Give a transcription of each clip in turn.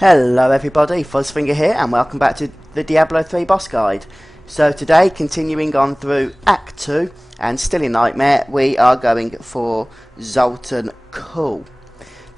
Hello everybody, Fuzzfinger here and welcome back to the Diablo 3 boss guide. So today, continuing on through Act 2 and still in Nightmare, we are going for Zoltun Kulle.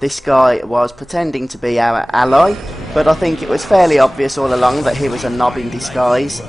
This guy was pretending to be our ally, but I think it was fairly obvious all along that he was a knob in disguise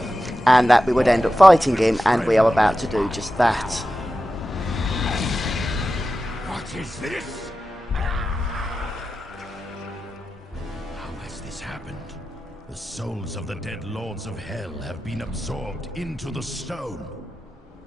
and that we would end up fighting him and we are about to do just that. What is this? The souls of the dead lords of hell have been absorbed into the stone.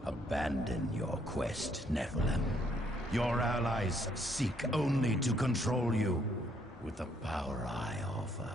Abandon your quest, Nephilim. Your allies seek only to control you with the power I offer.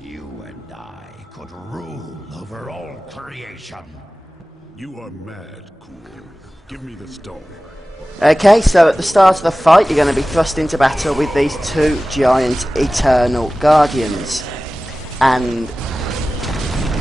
You and I could rule over all creation. You are mad, Kulle. Give me the stone. Okay, so at the start of the fight, you're going to be thrust into battle with these two giant Eternal Guardians and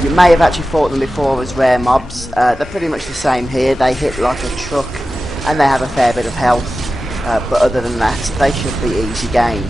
you may have actually fought them before as rare mobs. Uh, they're pretty much the same here. They hit like a truck and they have a fair bit of health. Uh, but other than that, they should be easy game.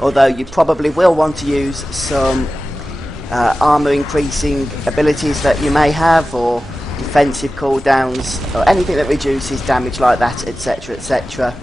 Although you probably will want to use some uh, armor increasing abilities that you may have or defensive cooldowns or anything that reduces damage like that, etc. etc.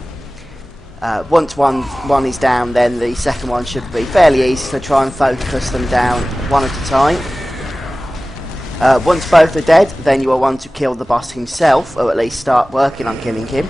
Uh, once one one is down, then the second one should be fairly easy. So try and focus them down one at a time. Uh, once both are dead, then you will want to kill the boss himself, or at least start working on killing him.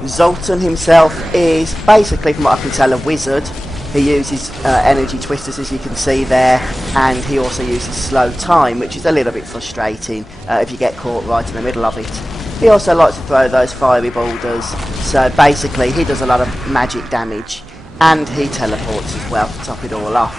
Zoltun himself is basically, from what I can tell, a wizard. He uses uh, energy twisters, as you can see there, and he also uses slow time, which is a little bit frustrating uh, if you get caught right in the middle of it. He also likes to throw those fiery boulders, so basically he does a lot of magic damage, and he teleports as well to top it all off.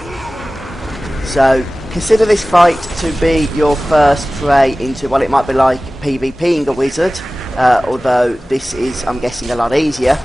So consider this fight to be your first foray into what it might be like PvPing a wizard, uh, although this is, I'm guessing, a lot easier.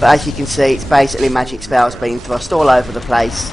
But as you can see, it's basically magic spells being thrust all over the place,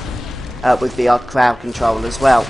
uh, with the odd crowd control as well.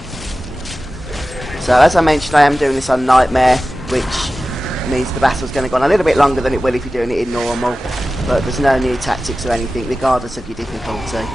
So as I mentioned, I am doing this on Nightmare, which means the battle's going to go on a little bit longer than it will if you're doing it in normal. But there's no new tactics or anything, regardless of your difficulty.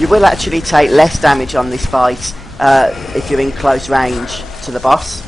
You will actually take less damage on this fight uh, if you're in close range to the boss.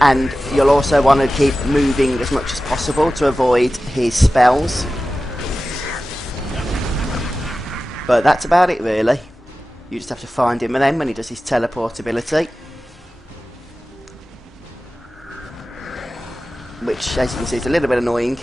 And you'll also want to keep moving as much as possible to avoid his spells. But that's about it really. You just have to find him and then when he does his teleportability. Which, as you can see, is a little bit annoying.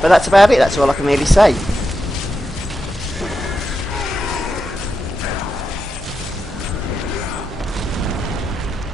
But that's about it, that's all I can really say.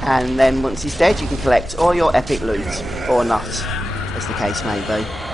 And then once he's dead, you can collect all your epic loot, or not, as the case may be.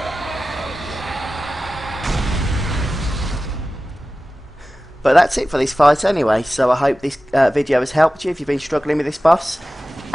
But that's it for this fight anyway, so I hope this uh, video has helped you if you've been struggling with this boss.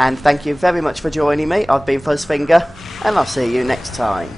And thank you very much for joining me. I've been Fuzzfinger, and I'll see you next time.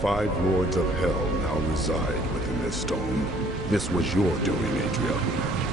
Five lords of hell now reside within this stone. This was your doing, Adria.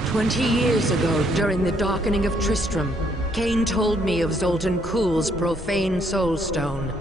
Twenty years ago, during the darkening of Tristram, Cain told me of Zoltun Kulle's profane soul stone.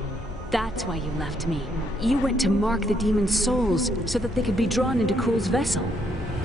That's why you left me. You went to mark the demon's souls so that they could be drawn into Kulle's vessel.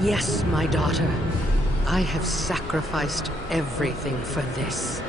Yes, my daughter. I have sacrificed everything for this.